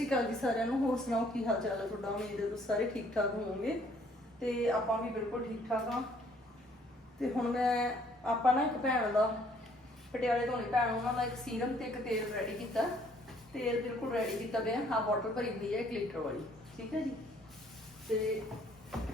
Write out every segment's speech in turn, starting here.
ਸ਼੍ਰੀ ਅਕਾਲ ਜੀ ਸਾਰਿਆਂ ਨੂੰ। ਹੋਰ ਸੁਣਾਓ, ਕੀ ਹਾਲ ਚਾਲ ਹੈ ਤੁਹਾਡਾ? ਉਮੀਦ ਹੈ ਤੁਸੀਂ ਸਾਰੇ ਠੀਕ ਠਾਕ ਹੋਵੋਗੇ। ਤੇ ਆਪਾਂ ਵੀ ਬਿਲਕੁਲ ਠੀਕ ਠਾਕ ਹਾਂ ਤੇ ਹੁਣ ਮੈਂ, ਆਪਾਂ ਨਾ ਇੱਕ ਭੈਣ ਦਾ, ਪਟਿਆਲੇ ਤੋਂ ਨਹੀਂ, ਭੈਣ ਉਹਨਾਂ ਦਾ ਇੱਕ ਸੀਰਮ ਤੇ ਇੱਕ ਤੇਲ ਰੈਡੀ ਕੀਤਾ। ਤੇਲ ਬਿਲਕੁਲ ਰੈਡੀ ਕੀਤਾ ਪਿਆ। ਹਾਂ ਬੋਟਲ ਭਰੀ ਹੋਈ ਹੈ 1 ਲੀਟਰ ਵਾਲੀ। ਠੀਕ ਹੈ ਜੀ? ਤੇ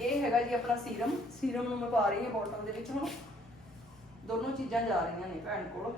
ਇਹ ਹੈਗਾ ਜੀ ਆਪਣਾ ਸੀਰਮ। ਸੀਰਮ ਨੂੰ ਮੈਂ ਪਾ ਰਹੀ ਹਾਂ ਬੋਟਲ ਦੇ ਵਿੱਚ ਹੁਣ। ਦੋਨੋਂ ਚੀਜ਼ਾਂ ਜਾ ਰਹੀਆਂ ਨੇ ਭੈਣ ਕੋਲ।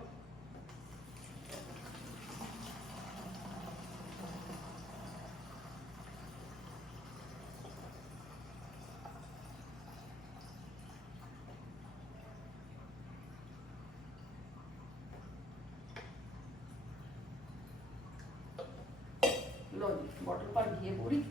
ਲੋ ਜੀ ਬੋਟਲ ਭਰ ਗਈ ਹੈ ਪੂਰੀ।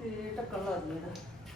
ਤੇ ਢੱਕਣ ਲਾ ਦਈਏ ਇਹਦਾ।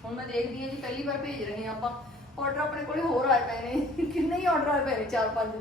ਹੁਣ ਮੈਂ ਦੇਖਦੀ ਹਾਂ ਜੀ ਪਹਿਲੀ ਵਾਰ ਭੇਜ ਰਹੇ ਹਾਂ ਆਪਾਂ। ਆਰਡਰ ਆਪਣੇ ਕੋਲੇ ਹੋਰ ਆਏ ਪਏ ਨੇ। ਕਿੰਨੇ ਹੀ ਆਰਡਰ ਆਏ ਪਏ ਨੇ ਚਾਰ ਪੰਜ।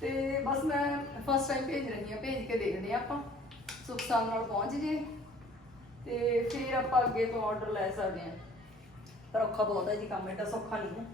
ਤੇ ਬਸ ਮੈਂ ਫਸਟ ਟਾਈਮ ਭੇਜ ਰਹੀ ਹਾਂ ਭੇਜ ਕੇ ਦੇਖਦੇ ਹਾਂ ਆਪਾਂ। ਸੁੱਖ ਸਾਂਦ ਨਾਲ ਪਹੁੰਚ ਜੇ। ਤੇ ਫਿਰ ਆਪਾਂ ਅੱਗੇ ਤੋਂ ਆਰਡਰ ਲੈ ਸਕਦੇ ਹਾਂ। ਪਰ ਔਖਾ ਬਹੁਤ ਹੈ ਜੀ ਕੰਮ ਐਡਾ ਸੌਖਾ ਨਹੀਂ ਹੈ।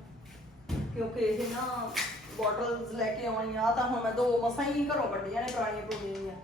ਕਿਉਂਕਿ ਇਹ ਨਾ ਬੋਟਲਸ ਲੈ ਕੇ ਆਉਣੀਆਂ ਆਹ ਤਾਂ ਹੁਣ ਮੈਂ ਦੋ ਮਸਾਂ ਹੀ ਘਰੋਂ ਕੱਢੀਆਂ ਨੇ ਪੁਰਾਣੀਆਂ ਪੁਰਾਣੀਆਂ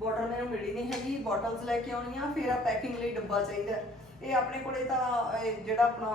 ਬੋਟਲ ਮੈਨੂੰ ਮਿਲੀ ਨਹੀਂ ਹੈਗੀ, ਬੋਟਲਸ ਲੈ ਕੇ ਆਉਣੀਆਂ, ਫਿਰ ਆ ਪੈਕਿੰਗ ਲਈ ਡੱਬਾ ਚਾਹੀਦਾ ਇਹ ਆਪਣੇ ਕੋਲੇ ਤਾਂ, ਇਹ ਜਿਹੜਾ ਆਪਣਾ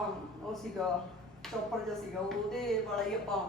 ਉਹ ਸੀਗਾ, ਚੌਪਰ ਜਿਹਾ ਸੀਗਾ, ਉਹਦੇ ਵਾਲਾ ਹੀ ਆਪਾਂ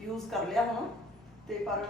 ਯੂਜ਼ ਕਰ ਲਿਆ ਹੁਣ। ਤੇ ਪਰ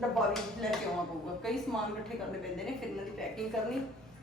ਡੱਬਾ ਵੀ ਲੈ ਕੇ ਆਉਣਾ ਪਊਗਾ। ਕਈ ਸਮਾਨ ਇਕੱਠੇ ਕਰਨੇ ਪੈਂਦੇ ਨੇ, ਫਿਰ ਇਹਨਾਂ ਦੀ ਪੈਕਿੰਗ ਕਰਨੀ,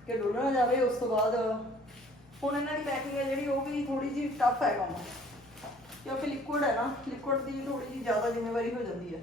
ਕਿ ਡੁੱਲ ਨਾ ਜਾਵੇ, ਉਸ ਤੋਂ ਬਾਅਦ ਹੁਣ ਇਹਨਾਂ ਦੀ ਪੈਕਿੰਗ ਹੈ ਜਿਹੜੀ, ਉਹ ਵੀ ਥੋੜੀ ਜਿਹੀ ਟਫ ਹੈ ਕੰਮ। ਕਿਉਂਕਿ ਲਿਕੁਇਡ ਹੈ ਨਾ ਲਿਕੁਇਡ ਦੀ ਥੋੜੀ ਜਿਹੀ ਜ਼ਿਆਦਾ ਜ਼ਿੰਮੇਵਾਰੀ ਹੋ ਜਾਂਦੀ ਹੈ।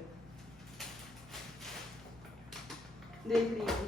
ਦੇਖ ਰਹੀ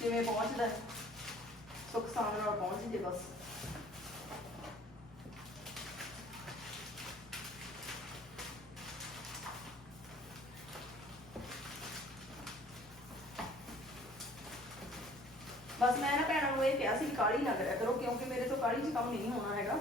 ਕਿਵੇਂ ਪਹੁੰਚਦਾ ਹੈ? ਸੁੱਖ ਸਾਂਦ ਨਾਲ ਪਹੁੰਚ ਜੇ ਬਸ। ਬਸ ਮੈਂ ਨਾ ਭੈਣਾਂ ਨੂੰ ਇਹ ਕਿਹਾ ਸੀ ਕਾਲੀ ਨਾ ਕਰਿਆ ਕਰੋ, ਕਿਉਂਕਿ ਮੇਰੇ ਤੋਂ ਕਾਲੀ 'ਚ ਕੰਮ ਨਹੀਂ ਹੋਣਾ ਹੈਗਾ।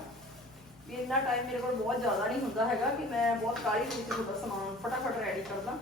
ਵੀ ਇੰਨਾ ਟਾਈਮ ਮੇਰੇ ਕੋਲ ਬਹੁਤ ਜ਼ਿਆਦਾ ਨਹੀਂ ਹੁੰਦਾ ਹੈਗਾ ਕਿ ਮੈਂ ਬਹੁਤ ਕਾਲੀ ਦੇ ਵਿੱਚ ਤੁਹਾਡਾ ਸਮਾਨ ਫਟਾਫਟ ਰੈਡੀ ਕਰਦਾ।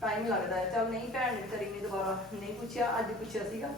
ਟਾਈਮ ਲੱਗਦਾ ਹੈ। ਚਲ ਨਹੀਂ, ਭੈਣ ਨੇ ਵਿਚਾਰੀ ਨੇ ਦੁਬਾਰਾ ਨਹੀਂ ਪੁੱਛਿਆ, ਅੱਜ ਪੁੱਛਿਆ ਸੀਗਾ।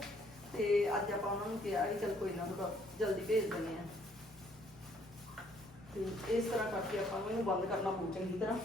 ਤੇ ਅੱਜ ਆਪਾਂ ਉਹਨਾਂ ਨੂੰ ਕਿਹਾ ਵੀ ਚਲ ਕੋਈ ਨਾ ਥੋੜਾ ਜਲਦੀ ਭੇਜ ਦਿੰਦੇ ਆ ਤੇ ਇਸ ਤਰ੍ਹਾਂ ਕਰਕੇ ਆਪਾਂ ਨੂੰ ਇਹਨੂੰ ਬੰਦ ਕਰਨਾ ਪਊ ਚੰਗੀ ਤਰ੍ਹਾਂ।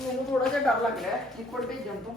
ਮੈਨੂੰ ਥੋੜਾ ਜਿਹਾ ਡਰ ਲੱਗ ਰਿਹਾ ਹੈ। ਲਿਕੁਇਡ ਭੇਜਣ ਤੋਂ।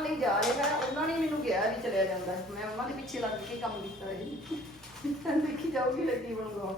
ਪਰ ਲਈ ਜਾ ਰਿਹਾ ਹੈ, ਉਹਨਾਂ ਨੇ ਮੈਨੂੰ ਕਿਹਾ ਵੀ ਚਲਿਆ ਜਾਂਦਾ ਹੈ। ਮੈਂ ਉਹਨਾਂ ਦੇ ਪਿੱਛੇ ਲੱਗ ਕੇ ਕੰਮ ਕੀਤਾ ਹੈ। ਜੀ ਦੇਖੀ ਜਾਊਗੀ ਲੱਗੀ ਬਣੂਗਾ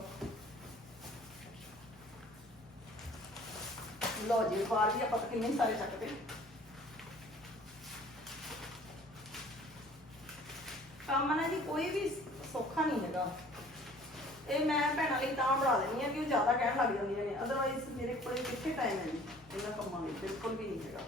ਲੋ ਜੀ, ਬਾਹਰ ਵੀ ਆਪਾਂ ਤਾਂ ਕਿੰਨੇ ਸਾਰੇ ਚੱਕਦੇ ਕੰਮ ਨਾ ਜੀ ਕੋਈ ਵੀ ਸੌਖਾ ਨਹੀਂ ਹੈਗਾ। ਇਹ ਮੈਂ ਭੈਣਾਂ ਲਈ ਤਾਂ ਬਣਾ ਦਿੰਦੀ ਆ ਕਿ ਉਹ ਜ਼ਿਆਦਾ ਕਹਿਣ ਲੱਗ ਜਾਂਦੀਆਂ ਨੇ। ਅਦਰਵਾਈਜ਼ ਮੇਰੇ ਕੋਲ ਕਿੱਥੇ ਟਾਈਮ ਹੈ ਜੀ ਇਹਨਾਂ ਕੰਮਾਂ ਲਈ? ਬਿਲਕੁਲ ਵੀ ਨਹੀਂ ਹੈਗਾ।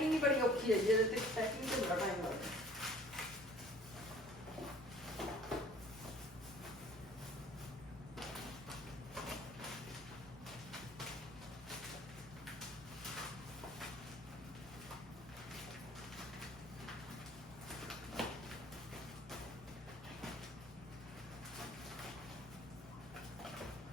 ਪੈਕਿੰਗ ਹੀ ਬੜੀ ਔਖੀ ਹੈ ਜੀ ਇਹਦੇ ਤੇ ਪੈਕਿੰਗ ਤੇ ਬੜਾ ਟਾਈਮ ਲੱਗਦਾ।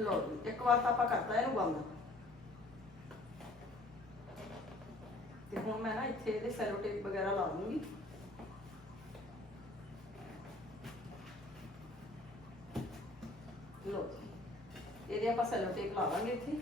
ਲੋ ਇੱਕ ਵਾਰ ਤਾਂ ਆਪਾਂ ਕਰਤਾ ਇਹਨੂੰ ਬੰਦ। ਤੇ ਹੁਣ ਮੈਂ ਨਾ ਇੱਥੇ ਇਹਦੇ ਸੈਲੋ ਟੇਪ ਵਗੈਰਾ ਲਾ ਦੂੰਗੀ। ਲੋ ਇਹਦੇ ਆਪਾਂ ਸੈਲੋ ਟੇਪ ਲਾ ਦਾਂਗੇ ਇੱਥੇ।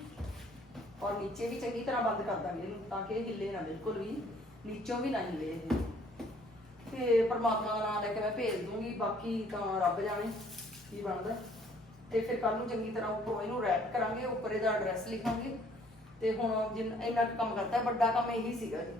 ਔਰ ਨੀਚੇ ਵੀ ਚੰਗੀ ਤਰ੍ਹਾਂ ਬੰਦ ਕਰ ਦਾਂਗੇ ਇਹਨੂੰ, ਤਾਂ ਕਿ ਇਹ ਹਿੱਲੇ ਨਾ ਬਿਲਕੁਲ ਵੀ, ਨੀਚੋਂ ਵੀ ਨਾ ਹਿੱਲੇ ਇਹ। ਤੇ ਪਰਮਾਤਮਾ ਦਾ ਨਾਮ ਲੈ ਕੇ ਮੈਂ ਭੇਜ ਦੂੰਗੀ, ਬਾਕੀ ਤਾਂ ਰੱਬ ਜਾਣੇ ਕੀ ਬਣਦਾ। ਤੇ ਫਿਰ ਕੱਲ ਨੂੰ ਚੰਗੀ ਤਰ੍ਹਾਂ ਉੱਪਰੋਂ ਇਹਨੂੰ ਰੈਪ ਕਰਾਂਗੇ, ਉੱਪਰ ਇਹਦਾ ਐਡਰੈਸ ਲਿਖਾਂਗੇ। ਤੇ ਹੁਣ ਜਿੰਨ, ਇੰਨਾ ਕੁ ਕੰਮ ਕਰਤਾ, ਵੱਡਾ ਕੰਮ ਇਹੀ ਸੀਗਾ ਜੀ।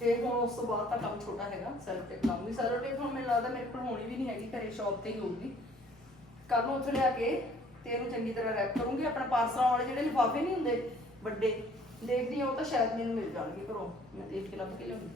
ਤੇ ਹੁਣ ਉਸ ਤੋਂ ਬਾਅਦ ਤਾਂ ਕੰਮ ਛੋਟਾ ਹੈਗਾ ਸੈਲੋ ਟੇਪ ਲਾਉਂਗੀ ਸੈਲੋ ਟੇਪ ਹੁਣ ਮੈਨੂੰ ਲੱਗਦਾ ਮੇਰੇ ਕੋਲ ਹੋਣੀ ਵੀ ਨਹੀਂ ਹੈਗੀ, ਘਰੇ ਸ਼ਾਪ ਤੇ ਹੀ ਹੋਊਗੀ। ਕੱਲ ਨੂੰ ਉੱਥੇ ਲਿਆ ਕੇ ਤੇ ਇਹਨੂੰ ਚੰਗੀ ਤਰ੍ਹਾਂ ਰੈਪ ਕਰੂੰਗੀ। ਆਪਣਾ ਪਾਰਸਲਾਂ ਵਾਲੇ ਜਿਹੜੇ ਲਿਫਾਫੇ ਨਹੀਂ ਹੁੰਦੇ ਵੱਡੇ, ਦੇਖਦੀ ਹਾਂ, ਉਹ ਤਾਂ ਸ਼ਾਇਦ ਮੈਨੂੰ ਮਿਲ ਜਾਣਗੇ ਘਰੋਂ। ਮੈਂ ਦੇਖ ਕੇ ਲੱਭ ਕੇ ਲਿਆਉਂਗੀ।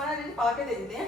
ਆਪਾਂ ਇਹਦੇ ਵਿੱਚ ਪਾ ਕੇ ਦੇਖਦੇ ਹਾਂ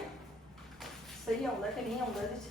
ਸਹੀ ਆਉਂਦਾ ਕਿ ਨਹੀਂ ਆਉਂਦਾ ਇਹਦੇ ਵਿੱਚ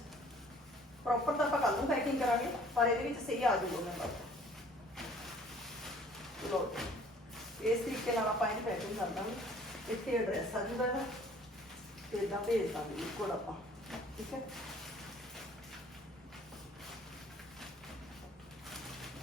ਪ੍ਰੋਪਰ ਤਾਂ ਆਪਾਂ ਕੱਲ ਨੂੰ ਪੈਕਿੰਗ ਕਰਾਂਗੇ, ਪਰ ਇਹਦੇ ਵਿੱਚ ਸਹੀ ਆ ਜਾਊਗਾ ਮੈਂ ਬਾਅਦ ਲੋ ਇਸ ਤਰੀਕੇ ਨਾਲ ਆਪਾਂ ਇਹਨੂੰ ਪੈਕਿੰਗ ਕਰ ਦਾਂਗੇ ਇੱਥੇ ਐਡਰੈਸ ਆ ਜੂਗਾ ਇਹਦਾ, ਤੇ ਇਦਾਂ ਭੇਜ ਦਾਂਗੇ ਬਿਲਕੁਲ ਆਪਾਂ, ਠੀਕ ਹੈ?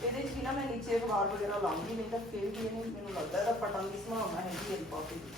ਇਹਦੇ 'ਚ ਵੀ ਨਾ ਮੈਂ ਨੀਚੇ ਅਖਬਾਰ ਵਗੈਰਾ ਲਾਉਂਗੀ, ਨਹੀਂ ਤਾਂ ਫਿਰ ਵੀ ਇਹਨੂੰ ਮੈਨੂੰ ਲੱਗਦਾ ਇਹਦਾ ਪਟਣ ਦੀ ਸੰਭਾਵਨਾ ਹੈਗੀ ਹੈ ਲਿਫਾਫੇ ਦੀ।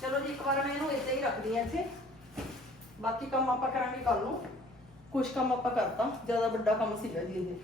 ਚਲੋ ਜੀ, ਇੱਕ ਵਾਰ ਮੈਂ ਇਹਨੂੰ ਇੱਥੇ ਹੀ ਰੱਖਦੀ ਹਾਂ ਇੱਥੇ। ਬਾਕੀ ਕੰਮ ਆਪਾਂ ਕਰਾਂਗੇ ਕੱਲ ਨੂੰ। ਕੁਝ ਕੰਮ ਆਪਾਂ ਕਰਤਾ, ਜ਼ਿਆਦਾ ਵੱਡਾ ਕੰਮ ਸੀਗਾ ਜੀ ਇਹ।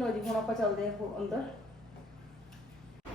ਲੋ ਜੀ, ਹੁਣ ਆਪਾਂ ਚੱਲਦੇ ਹਾਂ ਅੰਦਰ।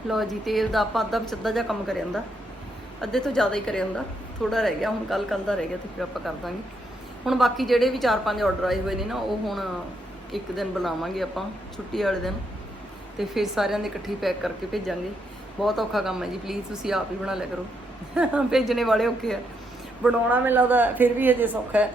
ਲੋ ਜੀ, ਤੇਲ ਦਾ ਆਪਾਂ ਅੱਧਾ ਪਚੱਦਾ ਜਿਹਾ ਕੰਮ ਕਰਿਆ ਹੁੰਦਾ। ਅੱਧੇ ਤੋਂ ਜ਼ਿਆਦਾ ਹੀ ਕਰਿਆ ਹੁੰਦਾ। ਥੋੜਾ ਰਹਿ ਗਿਆ, ਹੁਣ ਕੱਲ ਕੱਲ ਦਾ ਰਹਿ ਗਿਆ ਤੇ ਫਿਰ ਆਪਾਂ ਕਰ ਦਾਂਗੇ। ਹੁਣ ਬਾਕੀ ਜਿਹੜੇ ਵੀ 4-5 ਆਰਡਰ ਆਏ ਹੋਏ ਨੇ ਨਾ, ਉਹ ਹੁਣ ਇੱਕ ਦਿਨ ਬੁਲਾਵਾਂਗੇ ਆਪਾਂ, ਛੁੱਟੀ ਵਾਲੇ ਦਿਨ। ਤੇ ਫਿਰ ਸਾਰਿਆਂ ਦੇ ਇਕੱਠੀ ਪੈਕ ਕਰਕੇ ਭੇਜਾਂਗੇ। ਬਹੁਤ ਔਖਾ ਕੰਮ ਹੈ ਜੀ ਪਲੀਜ਼ ਤੁਸੀਂ ਆਪ ਹੀ ਬਣਾ ਲਿਆ ਕਰੋ। ਭੇਜਣੇ ਵਾਲੇ ਔਖੇ ਆ। ਬਣਾਉਣਾ ਮੈਨੂੰ ਲੱਗਦਾ ਫਿਰ ਵੀ ਹਜੇ ਸੌਖਾ ਹੈ,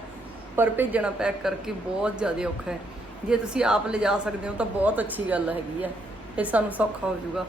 ਪਰ ਭੇਜਣਾ ਪੈਕ ਕਰਕੇ ਬਹੁਤ ਜ਼ਿਆਦਾ ਔਖਾ ਹੈ। ਜੇ ਤੁਸੀਂ ਆਪ ਲਿਜਾ ਸਕਦੇ ਹੋ ਤਾਂ ਬਹੁਤ ਅੱਛੀ ਗੱਲ ਹੈਗੀ ਹੈ, ਇਹ ਸਾਨੂੰ ਸੌਖਾ ਹੋ ਜਾਊਗਾ।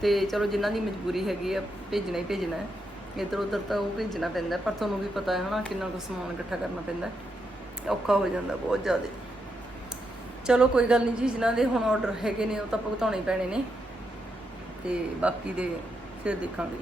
ਤੇ ਚਲੋ ਜਿਨ੍ਹਾਂ ਦੀ ਮਜਬੂਰੀ ਹੈਗੀ ਆ, ਭੇਜਣਾ ਹੀ ਭੇਜਣਾ ਹੈ। ਇੱਧਰ ਉੱਧਰ ਤਾਂ ਉਹ ਭੇਜਣਾ ਪੈਂਦਾ, ਪਰ ਤੁਹਾਨੂੰ ਵੀ ਪਤਾ ਹੈ ਹਨਾ, ਕਿੰਨਾ ਕੁ ਸਮਾਨ ਇਕੱਠਾ ਕਰਨਾ ਪੈਂਦਾ। ਔਖਾ ਹੋ ਜਾਂਦਾ ਬਹੁਤ ਜ਼ਿਆਦਾ। ਚਲੋ ਕੋਈ ਗੱਲ ਨਹੀਂ ਜੀ, ਜਿਨ੍ਹਾਂ ਦੇ ਹੁਣ ਆਰਡਰ ਹੈਗੇ ਨੇ, ਉਹ ਤਾਂ ਭੁਗਤਾਉਣੇ ਪੈਣੇ ਨੇ। ਤੇ ਬਾਕੀ ਦੇ ਫਿਰ ਦੇਖਾਂਗੇ।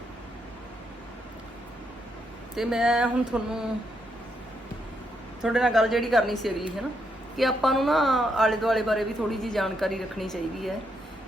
ਤੇ ਮੈਂ ਹੁਣ ਤੁਹਾਨੂੰ, ਤੁਹਾਡੇ ਨਾਲ ਗੱਲ ਜਿਹੜੀ ਕਰਨੀ ਸੀ ਅਗਲੀ ਹੈ ਨਾ ਕਿ ਆਪਾਂ ਨੂੰ ਨਾ ਆਲੇ ਦੁਆਲੇ ਬਾਰੇ ਵੀ ਥੋੜੀ ਜੀ ਜਾਣਕਾਰੀ ਰੱਖਣੀ ਚਾਹੀਦੀ ਹੈ।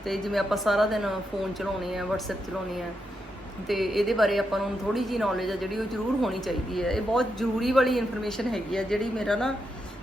ਤੇ ਜਿਵੇਂ ਆਪਾਂ ਸਾਰਾ ਦਿਨ ਫੋਨ ਚਲਾਉਣੇ ਆ, WhatsApp ਚਲਾਉਣੇ ਆ, ਤੇ ਇਹਦੇ ਬਾਰੇ ਆਪਾਂ ਨੂੰ ਥੋੜੀ ਜੀ ਨੌਲੇਜ ਆ ਜਿਹੜੀ ਉਹ ਜ਼ਰੂਰ ਹੋਣੀ ਚਾਹੀਦੀ ਹੈ। ਇਹ ਬਹੁਤ ਜ਼ਰੂਰੀ ਵਾਲੀ ਇਨਫੋਰਮੇਸ਼ਨ ਹੈਗੀ ਆ, ਜਿਹੜੀ ਮੇਰਾ ਨਾ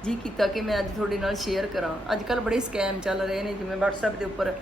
ਜੀ ਕੀਤਾ ਕਿ ਮੈਂ ਅੱਜ ਤੁਹਾਡੇ ਨਾਲ ਸ਼ੇਅਰ ਕਰਾਂ। ਅੱਜ ਕੱਲ ਬੜੇ ਸਕੈਮ ਚੱਲ ਰਹੇ ਨੇ, ਜਿਵੇਂ WhatsApp ਦੇ ਉੱਪਰ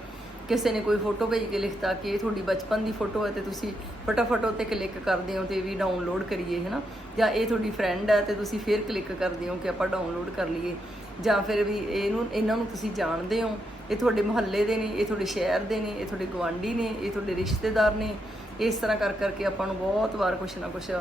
ਕਿਸੇ ਨੇ ਕੋਈ ਫੋਟੋ ਭੇਜ ਕੇ ਲਿਖਤਾ ਕਿ ਇਹ ਤੁਹਾਡੀ ਬਚਪਨ ਦੀ ਫੋਟੋ ਹੈ ਤੇ ਤੁਸੀਂ ਫਟਾਫਟ ਉੱਤੇ ਕਲਿੱਕ ਕਰਦੇ ਹੋ ਤੇ ਵੀ ਡਾਊਨਲੋਡ ਕਰੀਏ, ਹੈਨਾ? ਜਾਂ ਇਹ ਤੁਹਾਡੀ ਫਰੈਂਡ ਹੈ ਤੇ ਤੁਸੀਂ ਫਿਰ ਕਲਿੱਕ ਕਰਦੇ ਹੋ ਕਿ ਆਪਾਂ ਡਾਊਨਲੋਡ ਕਰ ਲਈਏ। ਜਾਂ ਫਿਰ ਵੀ ਇਹਨੂੰ, ਇਹਨਾਂ ਨੂੰ ਤੁਸੀਂ ਜਾਣਦੇ ਹੋ। ਇਹ ਤੁਹਾਡੇ ਮੁਹੱਲੇ ਦੇ ਨੇ, ਇਹ ਤੁਹਾਡੇ ਸ਼ਹਿਰ ਦੇ ਨੇ, ਇਹ ਤੁਹਾਡੇ ਗਵਾਂਢੀ ਨੇ, ਇਹ ਤੁਹਾਡੇ ਰਿਸ਼ਤੇਦਾਰ ਨੇ। ਇਸ ਤਰ੍ਹਾਂ ਕਰ ਕਰਕੇ ਆਪਾਂ ਨੂੰ ਬਹੁਤ ਵਾਰ ਕੁਛ ਨਾ ਕੁਛ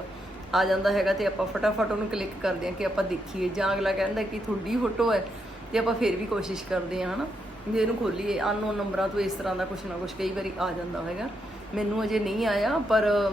ਆ ਜਾਂਦਾ ਹੈਗਾ ਤੇ ਆਪਾਂ ਫਟਾਫਟ ਉਹਨੂੰ ਕਲਿੱਕ ਕਰਦੇ ਹਾਂ ਕਿ ਆਪਾਂ ਦੇਖੀਏ ਜਾਂ ਅਗਲਾ ਕਹਿੰਦਾ ਕਿ ਤੁਹਾਡੀ ਫੋਟੋ ਹੈ ਤੇ ਆਪਾਂ ਫਿਰ ਵੀ ਕੋਸ਼ਿਸ਼ ਕਰਦੇ ਹਾਂ, ਹਨਾ? ਵੀ ਇਹਨੂੰ ਖੋਲੀਏ ਅਨਨੋਨ ਨੰਬਰਾਂ ਤੋਂ ਇਸ ਤਰ੍ਹਾਂ ਦਾ ਕੁਛ ਨਾ ਕੁਛ ਕਈ ਵਾਰੀ ਆ ਜਾਂਦਾ ਹੈਗਾ। ਮੈਨੂੰ ਅਜੇ ਨਹੀਂ ਆਇਆ, ਪਰ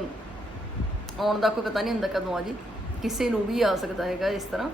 ਆਉਣ ਦਾ ਕੋਈ ਪਤਾ ਨਹੀਂ ਹੁੰਦਾ ਕਦੋਂ ਆ ਜੀ। ਕਿਸੇ ਨੂੰ ਵੀ ਆ ਸਕਦਾ ਹੈਗਾ ਇਸ ਤਰ੍ਹਾਂ।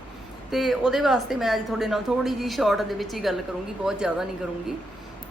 ਤੇ ਉਹਦੇ ਵਾਸਤੇ ਮੈਂ ਅੱਜ ਤੁਹਾਡੇ ਨਾਲ ਥੋੜੀ ਜੀ ਸ਼ਾਰਟ ਦੇ ਵਿੱਚ ਹੀ ਗੱਲ ਕਰੂੰਗੀ, ਬਹੁਤ ਜ਼ਿਆਦਾ ਨਹੀਂ ਕਰੂੰਗੀ।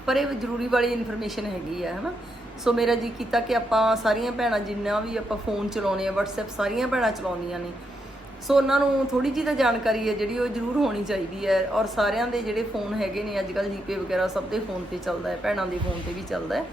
ਪਰ ਇਹ ਜ਼ਰੂਰੀ ਵਾਲੀ ਇਨਫੋਰਮੇਸ਼ਨ ਹੈਗੀ ਹੈ ਹਨਾ? ਸੋ ਮੇਰਾ ਜੀ ਕੀਤਾ ਕਿ ਆਪਾਂ ਸਾਰੀਆਂ ਭੈਣਾਂ ਜਿੰਨਾ ਵੀ ਆਪਾਂ ਫੋਨ ਚਲਾਉਣੇ ਆ, WhatsApp ਸਾਰੀਆਂ ਭੈਣਾਂ ਚਲਾਉਂਦੀਆਂ ਨੇ। ਸੋ ਉਹਨਾਂ ਨੂੰ ਥੋੜੀ ਜਿਹੀ ਤਾਂ ਜਾਣਕਾਰੀ ਹੈ, ਜਿਹੜੀ ਉਹ ਜ਼ਰੂਰ ਹੋਣੀ ਚਾਹੀਦੀ ਹੈ। ਔਰ ਸਾਰਿਆਂ ਦੇ ਜਿਹੜੇ ਫੋਨ ਹੈਗੇ ਨੇ ਅੱਜ ਕੱਲ ਜੀਪੇ ਵਗੈਰਾ ਸਭ ਦੇ ਫੋਨ ਤੇ ਚੱਲਦਾ ਹੈ, ਭੈਣਾਂ ਦੇ ਫੋਨ ਤੇ ਵੀ ਚੱਲਦਾ ਹੈ।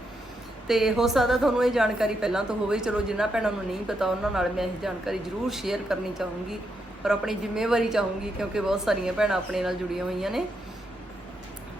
ਤੇ ਹੋ ਸਕਦਾ ਤੁਹਾਨੂੰ ਇਹ ਜਾਣਕਾਰੀ ਪਹਿਲਾਂ ਤੋਂ ਹੋਵੇ, ਚਲੋ ਜਿਨ੍ਹਾਂ ਭੈਣਾਂ ਨੂੰ ਨਹੀਂ ਪਤਾ, ਉਹਨਾਂ ਨਾਲ ਮੈਂ ਇਹ ਜਾਣਕਾਰੀ ਜ਼ਰੂਰ ਸ਼ੇਅਰ ਕਰਨੀ ਚਾਹੂੰਗੀ। ਔਰ ਆਪਣੀ ਜ਼ਿੰਮੇਵਾਰੀ ਚਾਹੂੰਗੀ, ਕਿਉਂਕਿ ਬਹੁਤ ਸਾਰੀਆਂ ਭੈਣਾਂ ਆਪਣੇ ਨਾਲ ਜੁੜੀਆਂ ਹੋਈਆਂ ਨੇ।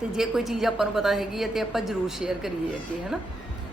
ਤੇ ਜੇ ਕੋਈ ਚੀਜ਼ ਆਪਾਂ ਨੂੰ ਪਤਾ ਹੈਗੀ ਹੈ, ਤੇ ਆਪਾਂ ਜ਼ਰੂਰ ਸ਼ੇਅਰ ਕਰੀਏ ਅੱਗੇ, ਹੈਨਾ?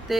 ਤੇ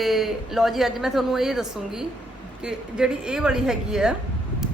ਲਓ ਜੀ, ਅੱਜ ਮੈਂ ਤੁਹਾਨੂੰ ਇਹ ਦੱਸੂੰਗੀ ਕਿ ਜਿਹੜੀ ਇਹ ਵਾਲੀ ਹੈਗੀ ਹੈ,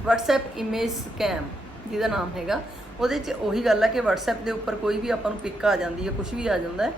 WhatsApp ਇਮੇਜ ਸਕੈਮ ਜਿਹਦਾ ਨਾਮ ਹੈਗਾ, ਉਹਦੇ 'ਚ ਉਹੀ ਗੱਲ ਹੈ ਕਿ WhatsApp ਦੇ ਉੱਪਰ ਕੋਈ ਵੀ ਆਪਾਂ ਨੂੰ ਪਿਕ ਆ ਜਾਂਦੀ ਹੈ ਕੁਝ ਵੀ ਆ ਜਾਂਦਾ ਹੈ,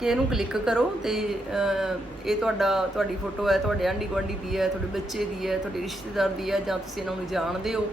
ਕਿ ਇਹਨੂੰ ਕਲਿੱਕ ਕਰੋ ਤੇ ਇਹ ਤੁਹਾਡਾ, ਤੁਹਾਡੀ ਫੋਟੋ ਹੈ, ਤੁਹਾਡੇ ਆਂਢੀ ਗੁਆਂਢੀ ਦੀ ਹੈ, ਤੁਹਾਡੇ ਬੱਚੇ ਦੀ ਹੈ, ਤੁਹਾਡੇ ਰਿਸ਼ਤੇਦਾਰ ਦੀ ਹੈ, ਜਾਂ ਤੁਸੀਂ ਇਹਨਾਂ ਨੂੰ ਜਾਣਦੇ ਹੋ,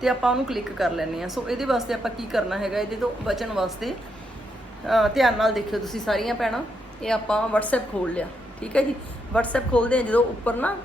ਤੇ ਆਪਾਂ ਉਹਨੂੰ ਕਲਿੱਕ ਕਰ ਲੈਂਦੇ ਆ ਸੋ ਇਹਦੇ ਵਾਸਤੇ ਆਪਾਂ ਕੀ ਕਰਨਾ ਹੈਗਾ, ਇਹਦੇ ਤੋਂ ਬਚਣ ਵਾਸਤੇ ਧਿਆਨ ਨਾਲ ਦੇਖਿਓ ਤੁਸੀਂ ਸਾਰੀਆਂ ਭੈਣਾਂ, ਇਹ ਆਪਾਂ WhatsApp ਖੋਲ ਲਿਆ, ਠੀਕ ਹੈ ਜੀ? WhatsApp ਖੋਲਦੇ ਆ, ਜਦੋਂ ਉੱਪਰ ਨਾ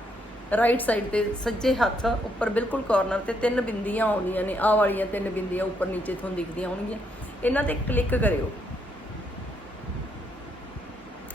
ਰਾਈਟ ਸਾਈਡ ਤੇ ਸੱਜੇ ਹੱਥ ਉੱਪਰ ਬਿਲਕੁਲ ਕਾਰਨਰ ਤੇ ਤਿੰਨ ਬਿੰਦੀਆਂ ਆਉਂਦੀਆਂ ਨੇ, ਆਹ ਵਾਲੀਆਂ ਤਿੰਨ ਬਿੰਦੀਆਂ ਉੱਪਰ ਨੀਚੇ ਤੁਹਾਨੂੰ ਦਿਖਦੀਆਂ ਹੋਣਗੀਆਂ। ਇਹਨਾਂ ਤੇ ਕਲਿੱਕ ਕਰਿਓ।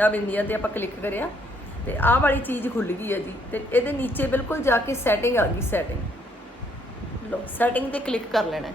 ਆਹ ਬਿੰਦੀਆਂ ਤੇ ਆਪਾਂ ਕਲਿੱਕ ਕਰਿਆ, ਤੇ ਆਹ ਵਾਲੀ ਚੀਜ਼ ਖੁੱਲ ਗਈ ਹੈ ਜੀ, ਤੇ ਇਹਦੇ ਨੀਚੇ ਬਿਲਕੁਲ ਜਾ ਕੇ ਸੈਟਿੰਗ ਆ ਗਈ ਸੈਟਿੰਗ ਲੋ ਸੈਟਿੰਗ ਤੇ ਕਲਿੱਕ ਕਰ ਲੈਣਾ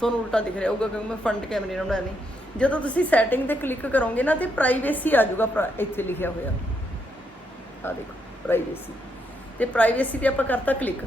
ਤੁਹਾਨੂੰ ਉਲਟਾ ਦਿਖ ਰਿਹਾ ਹੋਊਗਾ ਕਿਉਂਕਿ ਮੈਂ ਫਰੰਟ ਕੈਮਰੇ ਨਾਲ ਬਣਾਇਆ ਨਹੀਂ ਜਦੋਂ ਤੁਸੀਂ ਸੈਟਿੰਗ ਤੇ ਕਲਿੱਕ ਕਰੋਗੇ ਨਾ, ਤੇ ਪ੍ਰਾਈਵੇਸੀ ਆ ਜਾਊਗਾ, ਪ੍ਰਾ- ਇੱਥੇ ਲਿਖਿਆ ਹੋਇਆ। ਆ ਦੇਖੋ ਪ੍ਰਾਈਵੇਸੀ ਤੇ ਪ੍ਰਾਈਵੇਸੀ ਤੇ ਆਪਾਂ ਕਰਤਾ ਕਲਿੱਕ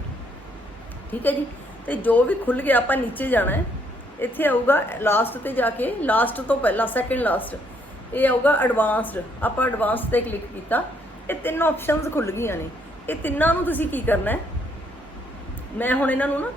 ਠੀਕ ਹੈ ਜੀ? ਤੇ ਜੋ ਵੀ ਖੁੱਲ ਗਿਆ, ਆਪਾਂ ਨੀਚੇ ਜਾਣਾ ਹੈ। ਇੱਥੇ ਆਊਗਾ ਲਾਸਟ ਤੇ ਜਾ ਕੇ ਲਾਸਟ ਤੋਂ ਪਹਿਲਾਂ ਸੈਕੰਡ ਲਾਸਟ ਇਹ ਆਊਗਾ ਐਡਵਾਂਸਡ ਆਪਾਂ ਐਡਵਾਂਸ ਤੇ ਕਲਿੱਕ ਕੀਤਾ। ਇਹ ਤਿੰਨ ਆਪਸ਼ਨਸ ਖੁੱਲ ਗਈਆਂ ਨੇ। ਇਹ ਤਿੰਨਾਂ ਨੂੰ ਤੁਸੀਂ ਕੀ ਕਰਨਾ ਹੈ? ਮੈਂ ਹੁਣ ਇਹਨਾਂ ਨੂੰ ਨਾ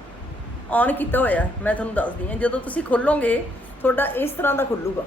ਔਨ ਕੀਤਾ ਹੋਇਆ ਮੈਂ ਤੁਹਾਨੂੰ ਦੱਸਦੀ ਹਾਂ। ਜਦੋਂ ਤੁਸੀਂ ਖੋਲੋਗੇ, ਤੁਹਾਡਾ ਇਸ ਤਰ੍ਹਾਂ ਦਾ ਖੁੱਲੂਗਾ।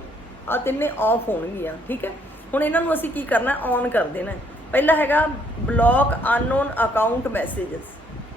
ਆ ਤਿੰਨੇ ਆਫ ਹੋਣਗੀਆਂ। ਠੀਕ ਹੈ? ਹੁਣ ਇਹਨਾਂ ਨੂੰ ਅਸੀਂ ਕੀ ਕਰਨਾ ਔਨ ਕਰ ਦੇਣਾ ਹੈ। ਪਹਿਲਾ ਹੈਗਾ ਬਲੌਕ ਅਨਨੋਨ ਅਕਾਊਂਟ ਮੈਸੇजेस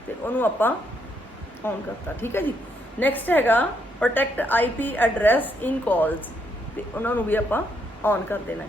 ਤੇ ਉਹਨੂੰ ਆਪਾਂ ਔਨ ਕਰਤਾ, ਠੀਕ ਹੈ ਜੀ? ਨੈਕਸਟ ਹੈਗਾ protect IP address in calls ਤੇ ਉਹਨਾਂ ਨੂੰ ਵੀ ਆਪਾਂ ਔਨ ਕਰ ਦੇਣਾ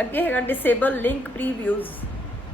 ਅੱਗੇ ਹੈਗਾ ਡਿਸੇਬਲ ਲਿੰਕ ਪ੍ਰੀਵਿਊਜ਼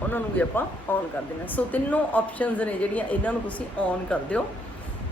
ਉਹਨਾਂ ਨੂੰ ਵੀ ਆਪਾਂ ਔਨ ਕਰ ਦੇਣਾ ਸੋ ਤਿੰਨੋਂ ਆਪਸ਼ਨਸ ਨੇ ਜਿਹੜੀਆਂ ਇਹਨਾਂ ਨੂੰ ਤੁਸੀਂ ਔਨ ਕਰ ਦਿਓ,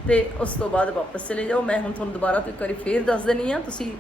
ਤੇ ਉਸ ਤੋਂ ਬਾਅਦ ਵਾਪਸ ਚਲੇ ਜਾਓ। ਮੈਂ ਹੁਣ ਤੁਹਾਨੂੰ ਦੁਬਾਰਾ ਤੋਂ ਇੱਕ ਵਾਰੀ ਫੇਰ ਦੱਸ ਦਿੰਨੀ ਆ ਤੁਸੀਂ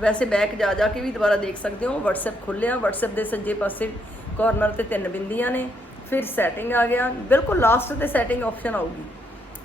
ਵੈਸੇ ਬੈਕ ਜਾ ਜਾ ਕੇ ਵੀ ਦੁਬਾਰਾ ਦੇਖ ਸਕਦੇ ਹੋ। WhatsApp ਖੁੱਲਿਆ WhatsApp ਦੇ ਸੱਜੇ ਪਾਸੇ ਕਾਰਨਰ ਤੇ ਤਿੰਨ ਬਿੰਦੀਆਂ ਨੇ, ਫਿਰ ਸੈਟਿੰਗ ਆ ਗਿਆ। ਬਿਲਕੁਲ ਲਾਸਟ ਤੇ ਸੈਟਿੰਗ ਆਪਸ਼ਨ ਆਊਗੀ।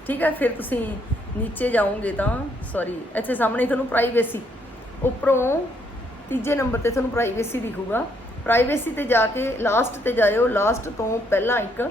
ਠੀਕ ਹੈ, ਫਿਰ ਤੁਸੀਂ ਨੀਚੇ ਜਾਓਗੇ ਤਾਂ ਸੌਰੀ ਇੱਥੇ ਸਾਹਮਣੇ ਤੁਹਾਨੂੰ ਪ੍ਰਾਈਵੇਸੀ ਉੱਪਰੋਂ ਤੀਜੇ ਨੰਬਰ ਤੇ ਤੁਹਾਨੂੰ ਪ੍ਰਾਈਵੇਸੀ ਦਿਖੂਗਾ। ਪ੍ਰਾਈਵੇਸੀ ਤੇ ਜਾ ਕੇ ਲਾਸਟ ਤੇ ਜਾਇਓ। ਲਾਸਟ ਤੋਂ ਪਹਿਲਾਂ ਇੱਕ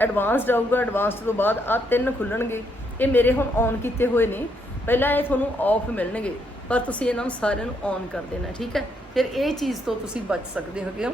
ਐਡਵਾਂਸਡ ਆਊਗਾ। ਐਡਵਾਂਸਡ ਤੋਂ ਬਾਅਦ ਆ ਤਿੰਨ ਖੁੱਲਣਗੇ। ਇਹ ਮੇਰੇ ਹੁਣ ਔਨ ਕੀਤੇ ਹੋਏ ਨੇ। ਪਹਿਲਾਂ ਇਹ ਤੁਹਾਨੂੰ ਆਫ ਮਿਲਣਗੇ, ਪਰ ਤੁਸੀਂ ਇਹਨਾਂ ਨੂੰ ਸਾਰਿਆਂ ਨੂੰ ਔਨ ਕਰ ਦੇਣਾ, ਠੀਕ ਹੈ? ਫਿਰ ਇਹ ਚੀਜ਼ ਤੋਂ ਤੁਸੀਂ ਬਚ ਸਕਦੇ ਹੈਗੇ ਹੋ।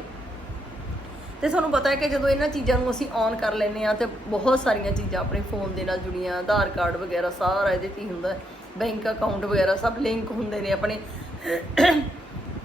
ਤੇ ਤੁਹਾਨੂੰ ਪਤਾ ਹੈ ਕਿ ਜਦੋਂ ਇਹਨਾਂ ਚੀਜ਼ਾਂ ਨੂੰ ਅਸੀਂ ਔਨ ਕਰ ਲੈਂਦੇ ਆ ਤੇ ਬਹੁਤ ਸਾਰੀਆਂ ਚੀਜ਼ਾਂ ਆਪਣੇ ਫੋਨ ਦੇ ਨਾਲ ਜੁੜੀਆਂ, ਆਧਾਰ ਕਾਰਡ ਵਗੈਰਾ ਸਾਰਾ ਇਹਦੇ ਤੇ ਹੀ ਹੁੰਦਾ ਬੈਂਕ ਅਕਾਊਂਟ ਵਗੈਰਾ ਸਭ ਲਿੰਕ ਹੁੰਦੇ ਨੇ ਆਪਣੇ।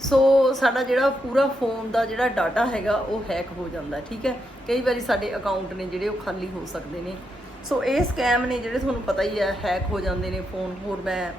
ਸੋ ਸਾਡਾ ਜਿਹੜਾ ਪੂਰਾ ਫੋਨ ਦਾ ਜਿਹੜਾ ਡਾਟਾ ਹੈਗਾ ਉਹ ਹੈਕ ਹੋ ਜਾਂਦਾ ਠੀਕ ਹੈ? ਕਈ ਵਾਰੀ ਸਾਡੇ ਅਕਾਊਂਟ ਨੇ ਜਿਹੜੇ ਉਹ ਖਾਲੀ ਹੋ ਸਕਦੇ ਨੇ। ਸੋ ਇਹ ਸਕੈਮ ਨੇ ਜਿਹੜੇ ਤੁਹਾਨੂੰ ਪਤਾ ਹੀ ਹੈ ਹੈਕ ਹੋ ਜਾਂਦੇ ਨੇ ਫੋਨ ਹੋਰ ਮੈਂ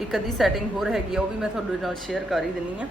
ਇੱਕ ਅੱਧੀ ਸੈਟਿੰਗ ਹੋਰ ਹੈਗੀ ਆ, ਉਹ ਵੀ ਮੈਂ ਤੁਹਾਡੇ ਨਾਲ ਸ਼ੇਅਰ ਕਰ ਹੀ ਦਿੰਨੀ ਆ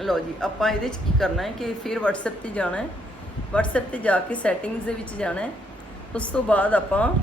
ਲਓ ਜੀ, ਆਪਾਂ ਇਹਦੇ 'ਚ ਕੀ ਕਰਨਾ ਹੈ ਕਿ ਫਿਰ WhatsApp ਤੇ ਜਾਣਾ ਹੈ। WhatsApp ਤੇ ਜਾ ਕੇ ਸੈਟਿੰਗਸ ਦੇ ਵਿੱਚ ਜਾਣਾ ਹੈ। ਉਸ ਤੋਂ ਬਾਅਦ ਆਪਾਂ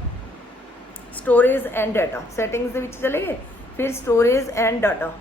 ਸਟੋਰੇਜ ਐਂਡ ਡਾਟਾ ਸੈਟਿੰਗਸ ਦੇ ਵਿੱਚ ਚਲੇ ਗਏ। ਫਿਰ ਸਟੋਰੇਜ ਐਂਡ ਡਾਟਾ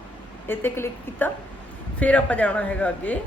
ਇਹ ਤੇ ਕਲਿੱਕ ਕੀਤਾ। ਫਿਰ ਆਪਾਂ ਜਾਣਾ ਹੈਗਾ ਅੱਗੇ।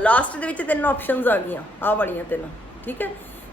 ਲਾਸਟ ਦੇ ਵਿੱਚ ਤਿੰਨ ਆਪਸ਼ਨਸ ਆ ਗਈਆਂ, ਆਹ ਵਾਲੀਆਂ ਤਿੰਨ, ਠੀਕ ਹੈ?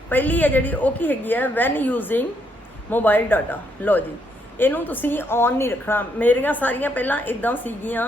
ਪਹਿਲੀ ਹੈ ਜਿਹੜੀ, ਉਹ ਕੀ ਹੈਗੀ ਹੈ? ਵੈਨ ਯੂਜ਼ਿੰਗ ਮੋਬਾਈਲ ਡਾਟਾ ਲਓ ਜੀ। ਇਹਨੂੰ ਤੁਸੀਂ ਔਨ ਨਹੀਂ ਰੱਖਣਾ। ਮੇਰੀਆਂ ਸਾਰੀਆਂ ਪਹਿਲਾਂ ਇਦਾਂ ਸੀਗੀਆਂ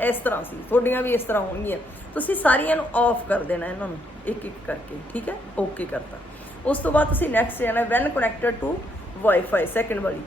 ਇਸ ਤਰ੍ਹਾਂ ਸੀ, ਤੁਹਾਡੀਆਂ ਵੀ ਇਸ ਤਰ੍ਹਾਂ ਹੋਣਗੀਆਂ। ਤੁਸੀਂ ਸਾਰੀਆਂ ਨੂੰ ਆਫ ਕਰ ਦੇਣਾ ਇਹਨਾਂ ਨੂੰ, ਇੱਕ ਇੱਕ ਕਰਕੇ, ਠੀਕ ਹੈ? ਓਕੇ ਕਰਤਾ। ਉਸ ਤੋਂ ਬਾਅਦ ਤੁਸੀਂ ਨੈਕਸਟ ਜਾਣਾ when connected to wifi second ਵਾਲੀ।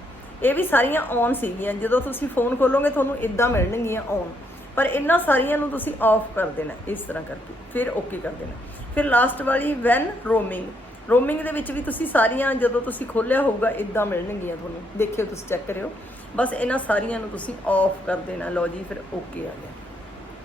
ਇਹ ਵੀ ਸਾਰੀਆਂ ਔਨ ਸੀਗੀਆਂ, ਜਦੋਂ ਤੁਸੀਂ ਫੋਨ ਖੋਲੋਗੇ ਤੁਹਾਨੂੰ ਇਦਾਂ ਮਿਲਣਗੀਆਂ ਔਨ ਪਰ ਇਹਨਾਂ ਸਾਰੀਆਂ ਨੂੰ ਤੁਸੀਂ ਆਫ ਕਰ ਦੇਣਾ ਇਸ ਤਰ੍ਹਾਂ ਕਰਕੇ, ਫਿਰ ਓਕੇ ਕਰ ਦੇਣਾ ਫਿਰ ਲਾਸਟ ਵਾਲੀ ਵੈਨ ਰੋਮਿੰਗ ਰੋਮਿੰਗ ਦੇ ਵਿੱਚ ਵੀ ਤੁਸੀਂ ਸਾਰੀਆਂ ਜਦੋਂ ਤੁਸੀਂ ਖੋਲਿਆ ਹੋਊਗਾ ਇਦਾਂ ਮਿਲਣਗੀਆਂ ਤੁਹਾਨੂੰ। ਦੇਖਿਓ, ਤੁਸੀਂ ਚੈੱਕ ਕਰਿਓ। ਬਸ ਇਹਨਾਂ ਸਾਰੀਆਂ ਨੂੰ ਤੁਸੀਂ ਆਫ ਕਰ ਦੇਣਾ। ਲਓ ਜੀ, ਫਿਰ ਓਕੇ ਆ ਗਿਆ।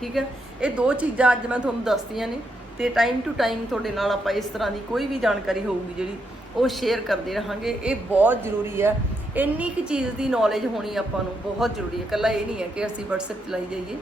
ਠੀਕ ਹੈ? ਇਹ ਦੋ ਚੀਜ਼ਾਂ ਅੱਜ ਮੈਂ ਤੁਹਾਨੂੰ ਦੱਸਤੀਆਂ ਨੇ ਤੇ ਟਾਈਮ ਟੂ ਟਾਈਮ ਤੁਹਾਡੇ ਨਾਲ ਆਪਾਂ ਇਸ ਤਰ੍ਹਾਂ ਦੀ ਕੋਈ ਵੀ ਜਾਣਕਾਰੀ ਹੋਊਗੀ ਜਿਹੜੀ ਉਹ ਸ਼ੇਅਰ ਕਰਦੇ ਰਹਾਂਗੇ। ਇਹ ਬਹੁਤ ਜ਼ਰੂਰੀ ਹੈ। ਇੰਨੀ ਕੁ ਚੀਜ਼ ਦੀ ਨੌਲੇਜ ਹੋਣੀ ਆਪਾਂ ਨੂੰ ਬਹੁਤ ਜ਼ਰੂਰੀ ਹੈ। ਕੱਲਾ ਇਹ ਨਹੀਂ ਹੈ ਕਿ ਅਸੀਂ WhatsApp ਚਲਾਈ ਜਾਈਏ।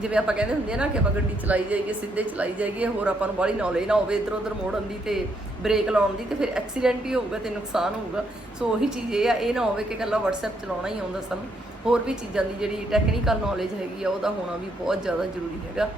ਜਿਵੇਂ ਆਪਾਂ ਕਹਿੰਦੇ ਹੁੰਦੇ ਆ ਨਾ ਕਿ ਆਪਾਂ ਗੱਡੀ ਚਲਾਈ ਜਾਈਏ, ਸਿੱਧੇ ਚਲਾਈ ਜਾਈਏ, ਹੋਰ ਆਪਾਂ ਨੂੰ ਬਾਹਲੀ ਨੌਲੇਜ ਨਾ ਹੋਵੇ, ਇੱਧਰ ਉੱਧਰ ਮੋੜਨ ਦੀ ਤੇ ਬ੍ਰੇਕ ਲਾਉਣ ਦੀ ਤੇ ਫਿਰ ਐਕਸੀਡੈਂਟ ਵੀ ਹੋਊਗਾ ਤੇ ਨੁਕਸਾਨ ਹੋਊਗਾ। ਸੋ ਉਹੀ ਚੀਜ਼ ਇਹ ਆ, ਇਹ ਨਾ ਹੋਵੇ ਕਿ ਇਕੱਲਾ WhatsApp ਚਲਾਉਣਾ ਹੀ ਆਉਂਦਾ ਸਾਨੂੰ। ਹੋਰ ਵੀ ਚੀਜ਼ਾਂ ਦੀ ਜਿਹੜੀ ਟੈਕਨੀਕਲ ਨੌਲੇਜ ਹੈਗੀ ਆ, ਉਹਦਾ ਹੋਣਾ ਵੀ ਬਹੁਤ ਜ਼ਿਆਦਾ ਜ਼ਰੂਰੀ ਹੈਗਾ।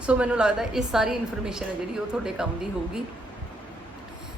ਸੋ ਮੈਨੂੰ ਲੱਗਦਾ ਇਹ ਸਾਰੀ ਇਨਫੋਰਮੇਸ਼ਨ ਹੈ ਜਿਹੜੀ ਉਹ ਤੁਹਾਡੇ ਕੰਮ ਦੀ ਹੋਊਗੀ।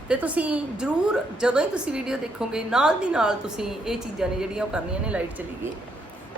ਤੇ ਤੁਸੀਂ ਜਰੂਰ ਜਦੋਂ ਹੀ ਤੁਸੀਂ ਵੀਡੀਓ ਦੇਖੋਗੇ, ਨਾਲ ਦੀ ਨਾਲ ਤੁਸੀਂ ਇਹ ਚੀਜ਼ਾਂ ਨੇ ਜਿਹੜੀਆਂ ਉਹ ਕਰਨੀਆਂ ਨੇ ਲਾਈਟ ਚਲੀ ਗਈ।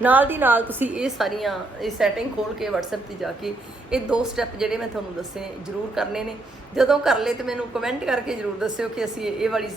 ਨਾਲ ਦੀ ਨਾਲ ਤੁਸੀਂ ਇਹ ਸਾਰੀਆਂ, ਇਹ ਸੈਟਿੰਗ ਖੋਲ ਕੇ WhatsApp ਤੇ ਜਾ ਕੇ ਇਹ ਦੋ ਸਟੈਪ ਜਿਹੜੇ ਮੈਂ ਤੁਹਾਨੂੰ ਦੱਸੇ ਜਰੂਰ ਕਰਨੇ ਨੇ। ਜਦੋਂ ਕਰ ਲਏ ਤੇ ਮੈਨੂੰ ਕਮੈਂਟ ਕਰਕੇ ਜਰੂਰ ਦੱਸਿਓ ਕਿ ਅਸੀਂ ਇਹ ਵਾਲੀ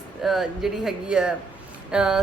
ਜਿਹੜੀ ਹੈਗੀ ਆ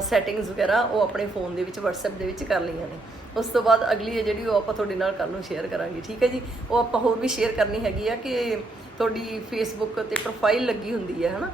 ਸੈਟਿੰਗਸ ਵਗੈਰਾ, ਉਹ ਆਪਣੇ ਫੋਨ ਦੇ ਵਿੱਚ, WhatsApp ਦੇ ਵਿੱਚ ਕਰ ਲਈਆਂ ਨੇ। ਉਸ ਤੋਂ ਬਾਅਦ ਅਗਲੀ ਹੈ ਜਿਹੜੀ, ਉਹ ਆਪਾਂ ਤੁਹਾਡੇ ਨਾਲ ਕੱਲ ਨੂੰ ਸ਼ੇਅਰ ਕਰਾਂਗੇ, ਠੀਕ ਹੈ ਜੀ? ਉਹ ਆਪਾਂ ਹੋਰ ਵੀ ਸ਼ੇਅਰ ਕਰਨੀ ਹੈਗੀ ਆ ਕਿ ਤੁਹਾਡੀ ਫੇਸਬੁੱਕ ਤੇ ਪ੍ਰੋਫਾਈਲ ਲੱਗੀ ਹੁੰਦੀ ਹੈ, ਹਨਾ?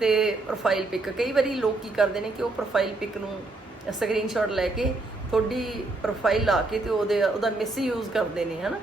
ਤੇ ਪ੍ਰੋਫਾਈਲ ਪਿਕ ਕਈ ਵਾਰੀ ਲੋਕ ਕੀ ਕਰਦੇ ਨੇ ਕਿ ਉਹ ਪ੍ਰੋਫਾਈਲ ਪਿਕ ਨੂੰ ਸਕਰੀਨਸ਼ਾਟ ਲੈ ਕੇ ਤੁਹਾਡੀ ਪ੍ਰੋਫਾਈਲ ਲਾ ਕੇ ਤੇ ਉਹਦੇ, ਉਹਦਾ ਮਿਸਯੂਜ਼ ਕਰਦੇ ਨੇ, ਹਨਾ?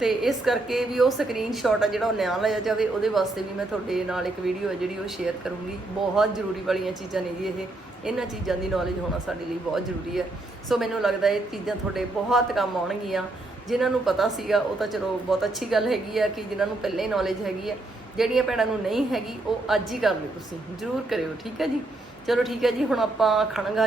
ਤੇ ਇਸ ਕਰਕੇ ਵੀ ਉਹ ਸਕਰੀਨਸ਼ਾਟ ਆ ਜਿਹੜਾ ਉਹ ਨਿਆਂ ਲਿਆ ਜਾਵੇ, ਉਹਦੇ ਵਾਸਤੇ ਵੀ ਮੈਂ ਤੁਹਾਡੇ ਨਾਲ ਇੱਕ ਵੀਡੀਓ ਹੈ ਜਿਹੜੀ ਉਹ ਸ਼ੇਅਰ ਕਰੂੰਗੀ। ਬਹੁਤ ਜ਼ਰੂਰੀ ਵਾਲੀਆਂ ਚੀਜ਼ਾਂ ਨੇ ਜੀ ਇਹ। ਇਹਨਾਂ ਚੀਜ਼ਾਂ ਦੀ ਨੌਲੇਜ ਹੋਣਾ ਸਾਡੇ ਲਈ ਬਹੁਤ ਜ਼ਰੂਰੀ ਹੈ ਸੋ ਮੈਨੂੰ ਲੱਗਦਾ ਇਹ ਚੀਜ਼ਾਂ ਤੁਹਾਡੇ ਬਹੁਤ ਕੰਮ ਆਉਣਗੀਆਂ। ਜਿਨ੍ਹਾਂ ਨੂੰ ਪਤਾ ਸੀਗਾ, ਉਹ ਤਾਂ ਚਲੋ ਬਹੁਤ ਅੱਛੀ ਗੱਲ ਹੈਗੀ ਆ ਕਿ ਜਿਨ੍ਹਾਂ ਨੂੰ ਪਹਿਲਾਂ ਹੀ ਨੌਲੇਜ ਹੈਗੀ ਹੈ ਜਿਹੜੀਆਂ ਭੈਣਾਂ ਨੂੰ ਨਹੀਂ ਹੈਗੀ, ਉਹ ਅੱਜ ਹੀ ਕਰ ਲਿਓ ਤੁਸੀਂ। ਜ਼ਰੂਰ ਕਰਿਓ, ਠੀਕ ਹੈ ਜੀ? ਚਲੋ ਠੀਕ ਹੈ ਜੀ, ਹੁਣ ਆਪਾਂ ਖਾਣਾ ਖਾ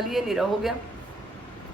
ਲਈਏ, ਹਨੇਰਾ ਹੋ ਗਿਆ।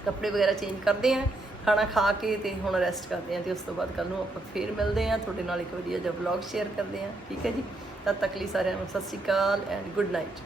ਕੱਪੜੇ ਵਗੈਰਾ ਚੇਂਜ ਕਰਦੇ ਆਂ, ਖਾਣਾ ਖਾ ਕੇ ਤੇ ਹੁਣ ਰੈਸਟ ਕਰਦੇ ਆਂ ਤੇ ਉਸ ਤੋਂ ਬਾਅਦ ਕੱਲ ਨੂੰ ਆਪਾਂ ਫੇਰ ਮਿਲਦੇ ਆਂ। ਤੁਹਾਡੇ ਨਾਲ ਇੱਕ ਵਧੀਆ ਜਿਹਾ ਵਲੌਗ ਸ਼ੇਅਰ ਕਰਦੇ ਆਂ। ਠੀਕ ਹੈ ਜੀ? ਤਦ ਤੱਕ ਲਈ ਸਾਰਿਆਂ ਨੂੰ Sat Sri Akal and good night